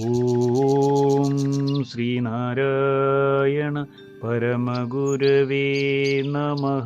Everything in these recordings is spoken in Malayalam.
ഓം ശ്രീനാരായണ പരമഗുരവേ നമ.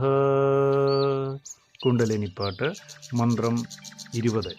കുണ്ടലിനിപ്പാട്ട് മന്ത്രം ഇരുപത്.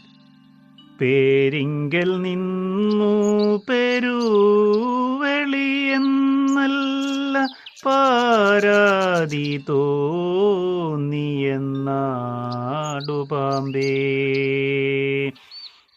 പേരിങ്കൽ നിന്നു പെരുവെളിയെന്നല്ല പാരാതി തോന്നിയെന്നാടു പാമ്പേ.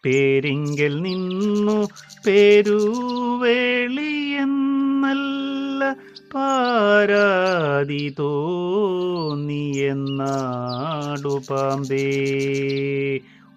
പേരിങ്കൽ നിന്നു പെരുവേളിയെന്നല്ല പാരാതി തോന്നിയെന്നാടു പാമ്പേ.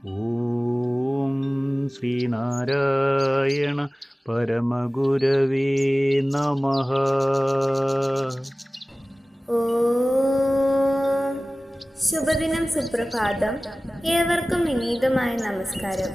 ഓം ശ്രീനാരായണ പരമഗുരവേ നമഃ. സുപ്രഭാതം. ഏവർക്കും വിനീതമായ നമസ്കാരം.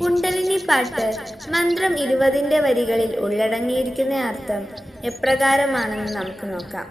കുണ്ടലിനി പാട്ട് മന്ത്രം ഇരുപതിന്റെ വരികളിൽ ഉള്ളടങ്ങിയിരിക്കുന്ന അർത്ഥം എപ്രകാരമാണെന്ന് നമുക്ക് നോക്കാം.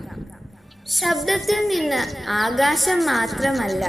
ശബ്ദത്തിൽ നിന്ന് ആകാശം മാത്രമല്ല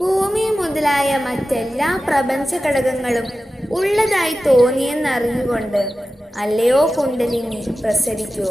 ഭൂമി മുതലായ മറ്റെല്ലാ പ്രപഞ്ച ഘടകങ്ങളും ഉള്ളതായി തോന്നിയെന്നറിഞ്ഞുകൊണ്ട് അല്ലയോ കുണ്ടലിനി പ്രസരിക്കൂ.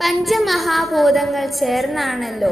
പഞ്ചമഹാഭൂതങ്ങൾ ചേർന്നാണല്ലോ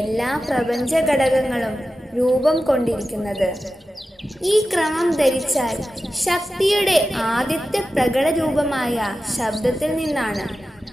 എല്ലാ പ്രപഞ്ച ഘടകങ്ങളും രൂപം കൊണ്ടിരിക്കുന്നത്. ഈ ക്രമം ധരിച്ചാൽ ശക്തിയുടെ ആദ്യത്തെ പ്രകട രൂപമായ ശബ്ദത്തിൽ നിന്നാണ്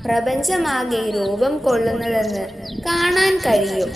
പ്രപഞ്ചമാകെ രൂപം കൊള്ളുന്നതെന്ന് കാണാൻ കഴിയും.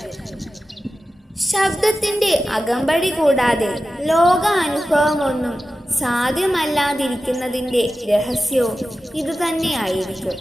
ശബ്ദത്തിന്റെ അകമ്പടി കൂടാതെ ലോക അനുഭവമൊന്നും സാധ്യമല്ലാതിരിക്കുന്നതിന്റെ രഹസ്യവും ഇതുതന്നെയായിരിക്കും.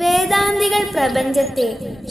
വേദാന്തികൾ പ്രപഞ്ചത്തെ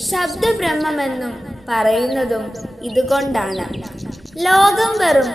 ശബ്ദബ്രഹ്മമെന്നും പറയുന്നതും ഇതുകൊണ്ടാണ്. ലോകം വെറും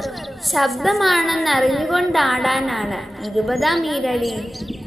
ശബ്ദമാണെന്നറിഞ്ഞുകൊണ്ടാടാനാണ് ഇരുപതാം ഈരടി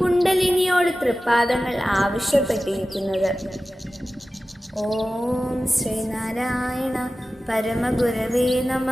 കുണ്ടലിനിയോട് തൃപ്പാദങ്ങൾ ആവശ്യപ്പെട്ടിരിക്കുന്നത്. ഓം ശ്രീനാരായണ പരമഗുരവേ നമ.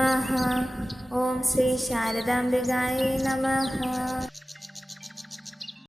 ഓം ശ്രീ ശാരദാംബികായ നമഃ.